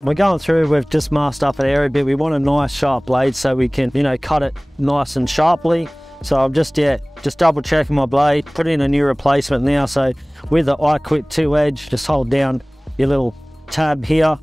We're going through, we've just masked up an area bit. We want a nice sharp blade so we can, you know, cut it nice and sharply. So I'm just, yeah, just double checking my blade, put in a new replacement now. So with the iQuip 2 edge, just hold down your little tab here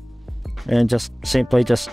and just simply just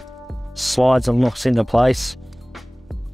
slides and locks into place.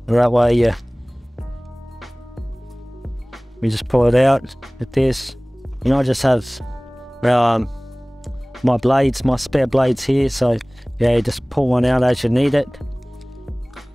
That way, yeah, we just pull it out with this. You know, I just have um, my blades, my spare blades here. So yeah, just pull one out as you need it.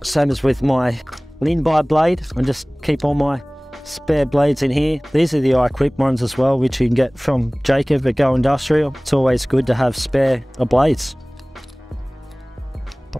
Same as with my lean by blade. I just keep all my spare blades in here. These are the iQuip ones as well, which you can get from Jacob at Go Industrial. It's always good to have spare blades.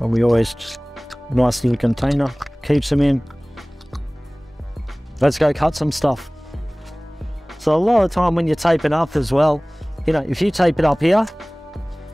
And we always just nice little container, keeps them in. Let's go cut some stuff. So a lot of time when you're taping up as well, you know, if you tape it up here,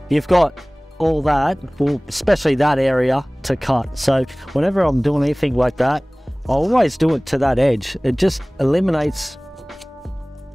you've got all that, well, especially that area to cut. So whenever I'm doing anything like that, I always do it to that edge. It just eliminates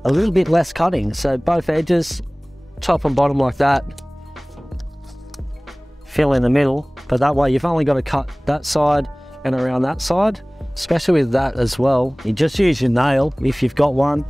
a little bit less cutting. So both edges, top and bottom like that, fill in the middle, but that way you've only got to cut that side and around that side, especially with that as well. You just use your nail if you've got one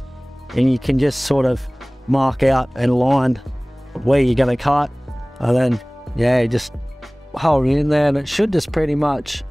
and you can just sort of mark out and line where you're going to cut and then yeah just hold it in there and it should just pretty much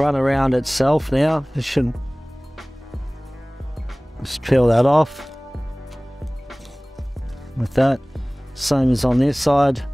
run around itself now. It shouldn't just peel that off. With that same as on this side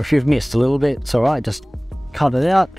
if you've missed a little bit, it's all right, just cut it out.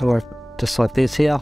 Or just like this here.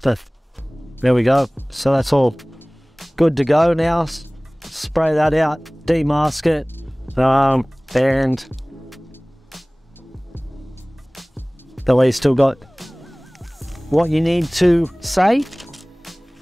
So, there we go. So that's all good to go now. Spray that out, demask it, um, and that way you still got what you need to say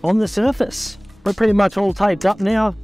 on the surface we're pretty much all taped up now.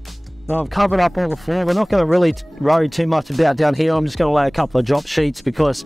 I've covered up all the floor. We're not going to really worry too much about down here. I'm just going to lay a couple of drop sheets because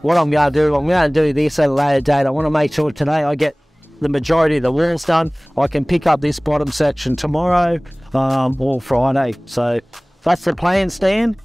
what I'm going to do, I'm going to do this at a later date. I want to make sure today I get the majority of the walls done. I can pick up this bottom section tomorrow um, or Friday. So that's the plan, Stan.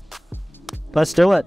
Let's do it.